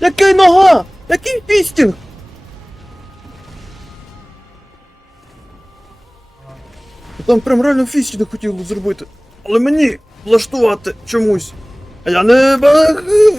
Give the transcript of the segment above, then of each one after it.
Який нога? Який фістінг? Там прям реально фістінг хотів зробити. Але мені влаштувати чомусь. А я не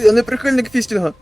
я не прихильник фістінга.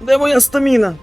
Де моя стаміна?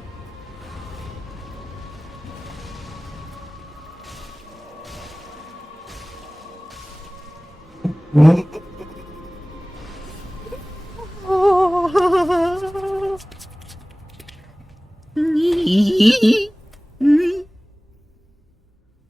Ні.